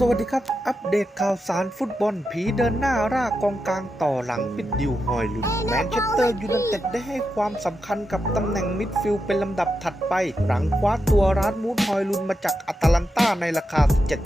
สวัสดีครับ อัปเดตข่าวสารฟุตบอลผีเดินหน้าร่ากองกลางต่อหลังปิดดิวฮอยลุนแมนเชสเตอร์ยูไนเต็ดได้ให้ความสำคัญกับตำแหน่งมิดฟิลด์เป็นลำดับถัดไป หลังคว้าตัวราดมูดฮอยลุนมาจากอัตแลนตาในราคา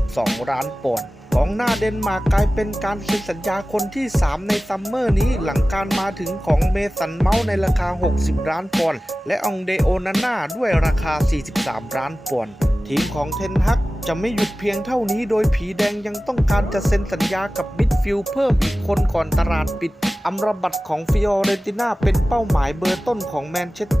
72 ล้านปอนด์กองหน้าเดนมาร์กกลายเป็นการเซ็นสัญญาคนที่ 3 ในซัมเมอร์นี้หลังการมาถึงของเมสันเมาส์ในราคา 60 ล้านปอนด์และองเดโอนาน่าด้วยราคา 43 ล้านปอนด์ทีมของเทนฮัก จะไม่หยุดเพียงเท่านี้โดยผีแดงยังต้องการจะเซ็นสัญญากับมิดฟิลเพิ่มอีกคนก่อนตลาดปิด อัมรบัตของฟิออเรนติน่าเป็นเป้าหมายเบอร์ต้นของแมนเชสเ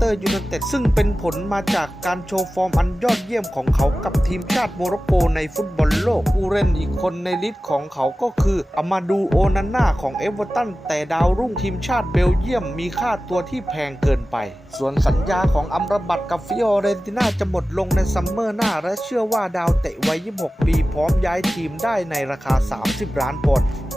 ตอร์ยูไนเต็ดซึ่งเป็นผลมาจากการโชว์ฟอร์มอันยอดเยี่ยมของเขากับทีมชาติโมร็อกโกในฟุตบอลโลก ผู้เล่นอีกคนในลิสต์ของเขาก็คืออามาดูโอนาน่าของเอเวอร์ตันแต่ดาวรุ่งทีมชาติเบลเยียมมีค่าตัวที่แพงเกินไป ส่วนสัญญาของอัมรบัตกับฟิออเรนติน่าจะหมดลงในซัมเมอร์หน้า และเชื่อว่าดาวเตะวัย 26 ปีพร้อมย้ายทีมได้ในราคา 30 ล้านปอนด์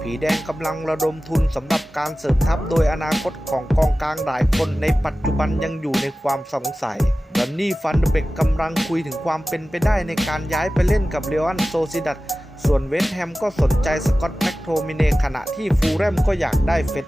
ผีแดงกำลังระดมทุนสำหรับการเสริมทัพโดยอนาคตของกองกลางหลายคนในปัจจุบันยังอยู่ในความสงสัยดันนี่ฟันเดเบกกำลังคุยถึงความเป็นไปได้ในการย้ายไปเล่นกับเรอันโซซิดัตส่วนเวสต์แฮมก็สนใจสกอตแม็กโทมิเนขณะที่ฟูลแรมก็อยากได้เฟด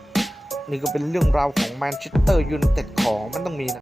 นี่ก็เป็นเรื่องราวของแมนเชสเตอร์ยูไนเต็ดของมันต้องมีนะ